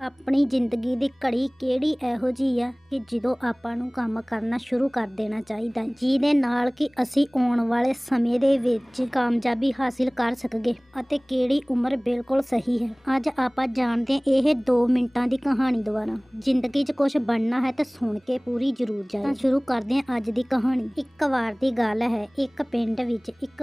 ਆਪਣੀ ਜ਼ਿੰਦਗੀ ਦੀ ਘੜੀ ਕਿਹੜੀ ਇਹੋ ਜਿਹੀ ਆ ਕਿ ਜਦੋਂ ਆਪਾਂ ਨੂੰ ਕੰਮ ਕਰਨਾ ਸ਼ੁਰੂ ਕਰ ਦੇਣਾ ਚਾਹੀਦਾ। ਜਿਹਦੇ ਨਾਲ ਕਿ ਅਸੀਂ ਆਉਣ ਵਾਲੇ ਸਮੇਂ ਦੇ ਵਿੱਚ ਕਾਮਯਾਬੀ ਹਾਸਿਲ ਕਰ ਸਕਗੇ ਅਤੇ ਕਿਹੜੀ ਉਮਰ ਬਿਲਕੁਲ ਸਹੀ ਹੈ। ਅੱਜ ਆਪਾਂ ਜਾਣਦੇ ਹਾਂ ਇਹ 2 ਮਿੰਟਾਂ ਦੀ ਕਹਾਣੀ ਦੁਆਰਾ। ਜ਼ਿੰਦਗੀ 'ਚ ਕੁਝ ਬਣਨਾ ਹੈ ਤਾਂ ਸੁਣ ਕੇ ਪੂਰੀ ਜ਼ਰੂਰ ਜਾਓ। ਤਾਂ ਸ਼ੁਰੂ ਕਰਦੇ ਹਾਂ ਅੱਜ ਦੀ ਕਹਾਣੀ। ਇੱਕ ਵਾਰ ਦੀ ਗੱਲ ਹੈ, ਇੱਕ ਪਿੰਡ ਵਿੱਚ ਇੱਕ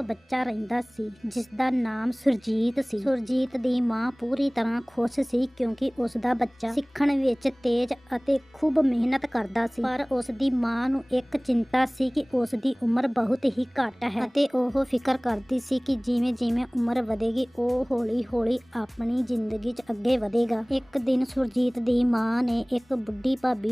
ਬੱਚਾ ਰਹਿੰਦਾ ਸੀ ਜਿਸ ਦਾ ਨਾਮ ਸੁਰਜੀਤ ਸੀ। ਸੁਰਜੀਤ ਦੀ ਮਾਂ ਪੂਰੀ ਤਰ੍ਹਾਂ ਖੁਸ਼ ਸੀ ਕਿਉਂਕਿ ਉਸ ਦਾ ਬੱਚਾ ਸਿੱਖਣ ਵਿੱਚ ਤੇਜ਼ ਅਤੇ ਖੂਬ ਮਿਹਨਤ ਕਰਦਾ ਸੀ। ਪਰ ਉਸ ਦੀ ਮਾਂ ਨੂੰ ਇੱਕ ਚਿੰਤਾ ਸੀ ਕਿ ਉਸ ਦੀ ਉਮਰ ਬਹੁਤ ਹੀ ਘੱਟ ਹੈ ਅਤੇ ਉਹ ਫਿਕਰ ਕਰਦੀ ਸੀ ਕਿ ਜਿਵੇਂ ਜਿਵੇਂ ਉਮਰ ਵਧੇਗੀ, ਉਹ ਹੌਲੀ ਹੌਲੀ ਆਪਣੀ ਜ਼ਿੰਦਗੀ 'ਚ ਅੱਗੇ ਵਧੇਗਾ। ਇੱਕ ਦਿਨ ਸੁਰਜੀਤ ਦੀ ਮਾਂ ਨੇ ਇੱਕ ਬੁੱਢੀ ਭਾਬੀ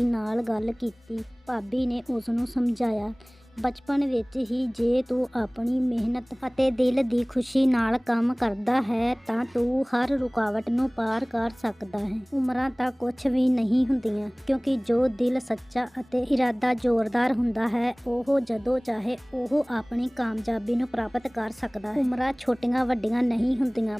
ਨਾਲ ਗੱਲ ਕੀਤੀ। ਭਾਬੀ ਨੇ ਉਸ ਨੂੰ ਸਮਝਾਇਆ ਬਚਪਨ ਵਿੱਚ ਹੀ ਜੇ ਤੂੰ ਆਪਣੀ ਮਿਹਨਤ ਅਤੇ ਦਿਲ ਦੀ ਖੁਸ਼ੀ ਨਾਲ ਕੰਮ ਕਰਦਾ ਹੈ ਤਾਂ ਤੂੰ ਹਰ ਰੁਕਾਵਟ ਨੂੰ ਪਾਰ ਕਰ ਸਕਦਾ ਹੈ। ਉਮਰਾਂ ਤਾਂ ਕੁਝ ਵੀ ਨਹੀਂ ਹੁੰਦੀਆਂ, ਕਿਉਂਕਿ ਜੋ ਦਿਲ ਸੱਚਾ ਅਤੇ ਇਰਾਦਾ ਜ਼ੋਰਦਾਰ ਹੁੰਦਾ ਹੈ, ਉਹ ਜਦੋਂ ਚਾਹੇ ਉਹ ਆਪਣੀ ਕਾਮਯਾਬੀ ਨੂੰ ਪ੍ਰਾਪਤ ਕਰ ਸਕਦਾ ਹੈ। ਉਮਰਾਂ ਛੋਟੀਆਂ ਵੱਡੀਆਂ ਨਹੀਂ ਹੁੰਦੀਆਂ,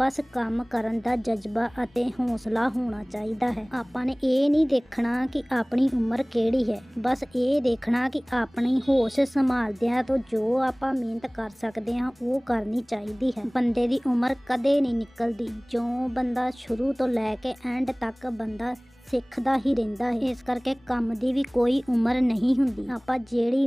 ਬਸ ਕੰਮ ਕਰਨ ਦਾ ਜਜ਼ਬਾ ਅਤੇ ਹੌਸਲਾ ਹੋਣਾ ਚਾਹੀਦਾ ਹੈ। ਆਪਾਂ ਨੇ ਇਹ ਨਹੀਂ ਦੇਖਣਾ ਕਿ ਆਪਣੀ ਉਮਰ ਕਿਹੜੀ ਹੈ, ਬਸ ਇਹ ਦੇਖਣਾ ਕਿ ਆਪਣੀ ਹੋਸ਼ ਸੰਭਾਲਦਿਆਂ ਤੋਂ ਜੋ ਆਪਾਂ ਮਿਹਨਤ ਕਰ ਸਕਦੇ ਹਾਂ, ਉਹ ਕਰਨੀ ਚਾਹੀਦੀ ਹੈ। ਬੰਦੇ ਦੀ ਉਮਰ ਕਦੇ ਨਹੀਂ ਨਿਕਲਦੀ। ਜੋ ਬੰਦਾ ਸ਼ੁਰੂ ਤੋਂ ਲੈ ਕੇ ਐਂਡ ਤੱਕ ਬੰਦਾ ਸਿੱਖਦਾ ਹੀ ਰਹਿੰਦਾ ਹੈ। ਇਸ ਕਰਕੇ ਕੰਮ ਦੀ ਵੀ ਕੋਈ ਉਮਰ ਨਹੀਂ ਹੁੰਦੀ। ਆਪਾਂ ਜਿਹੜੀ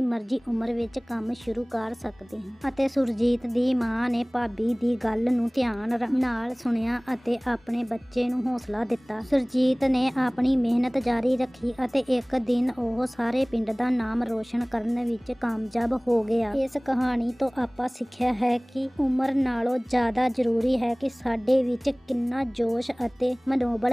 ਮਰਜ਼ੀ ਉਮਰ ਵਿੱਚ ਕੰਮ ਸ਼ੁਰੂ ਕਰ ਸਕਦੇ ਹਾਂ। ਅਤੇ ਸੁਰਜੀਤ ਦੀ ਮਾਂ ਨੇ ਭਾਬੀ ਦੀ ਗੱਲ ਨੂੰ ਧਿਆਨ ਨਾਲ ਸੁਣਿਆ ਅਤੇ ਆਪਣੇ ਬੱਚੇ ਨੂੰ ਹੌਸਲਾ ਦਿੱਤਾ। ਸੁਰਜੀਤ ਨੇ ਆਪਣੀ ਮਿਹਨਤ ਜਾਰੀ ਰੱਖੀ ਅਤੇ ਇੱਕ ਦਿਨ ਉਹ ਸਾਰੇ ਪਿੰਡ ਦਾ ਨਾਮ ਰੋਸ਼ਨ ਕਰਨ ਵਿੱਚ ਕਾਮਯਾਬ ਹੋ ਗਿਆ। ਇਸ ਕਹਾਣੀ ਤੋਂ ਆਪਾਂ ਸਿੱਖਿਆ ਹੈ ਕਿ ਉਮਰ ਨਾਲੋਂ ਜ਼ਿਆਦਾ ਜ਼ਰੂਰੀ ਹੈ ਕਿ ਸਾਡੇ ਵਿੱਚ ਕਿੰਨਾ ਜੋਸ਼ ਅਤੇ ਮਨੋਬਲ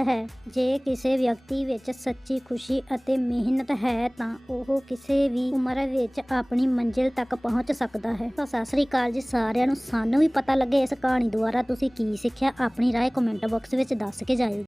ਹੈ। ਜੇ ਕਿਸੇ ਵਿਅਕਤੀ ਵਿੱਚ ਸੱਚੀ ਖੁਸ਼ੀ ਅਤੇ ਮਿਹਨਤ ਹੈ ਤਾਂ ਉਹ ਕਿਸੇ ਵੀ ਉਮਰ ਵਿੱਚ ਆਪਣੀ ਮੰਜ਼ਿਲ ਤੱਕ ਪਹੁੰਚ ਸਕਦਾ ਹੈ। ਤਾਂ ਸਤਿ ਸ੍ਰੀ ਅਕਾਲ ਜੀ ਸਾਰਿਆਂ ਨੂੰ। ਸਾਨੂੰ ਵੀ ਪਤਾ ਲੱਗੇ ਇਸ ਕਹਾਣੀ ਦੁਆਰਾ ਤੁਸੀਂ ਕੀ ਸਿੱਖਿਆ। ਆਪਣੀ ਰਾਏ ਕਮੈਂਟ ਬਾਕਸ ਵਿੱਚ ਦੱਸ ਕੇ ਜਾਇਓ